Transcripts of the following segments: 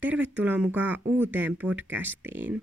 Tervetuloa mukaan uuteen podcastiin.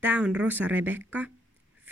Tämä on Rosa Rebekka,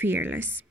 Fearless.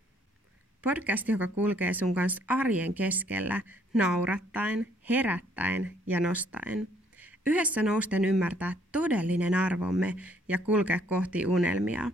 Podcast, joka kulkee sun kanssa arjen keskellä, naurattaen, herättäen ja nostaen. Yhdessä nousten ymmärtää todellinen arvomme ja kulkea kohti unelmia.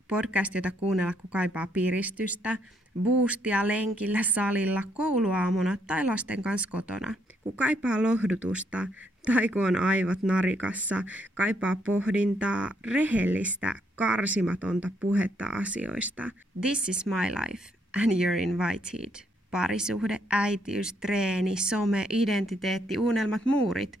Podcast, jota kuunnella, kun kaipaa piristystä, boostia lenkillä, salilla, kouluaamuna tai lasten kanssa kotona. Kun kaipaa lohdutusta tai kun on aivot narikassa, kaipaa pohdintaa, rehellistä, karsimatonta puhetta asioista. This is my life and you're invited. Parisuhde, äitiys, treeni, some, identiteetti, unelmat, muurit,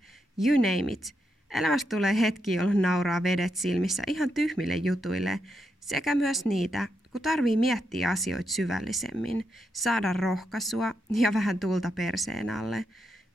you name it. Elämästä tulee hetki, jolloin nauraa vedet silmissä ihan tyhmille jutuille, sekä myös niitä, kun tarvii miettiä asioita syvällisemmin, saada rohkaisua ja vähän tulta perseen alle.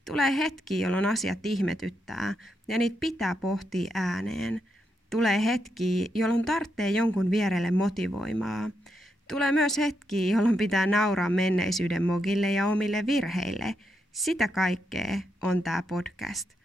Tulee hetki, jolloin asiat ihmetyttää ja niitä pitää pohtia ääneen. Tulee hetki, jolloin tarvitsee jonkun vierelle motivoimaa. Tulee myös hetki, jolloin pitää nauraa menneisyyden mogille ja omille virheille. Sitä kaikkea on tämä podcast.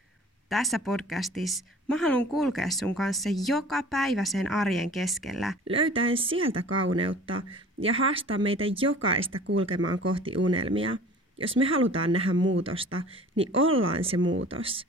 Tässä podcastissa mä haluan kulkea sun kanssa joka päivä sen arjen keskellä, löytäen sieltä kauneutta ja haastaa meitä jokaista kulkemaan kohti unelmia. Jos me halutaan nähdä muutosta, niin ollaan se muutos.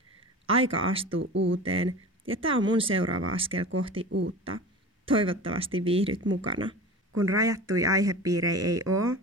Aika astuu uuteen ja tämä on mun seuraava askel kohti uutta. Toivottavasti viihdyt mukana. Kun rajattui aihepiirei ei oo,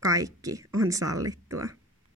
kaikki on sallittua.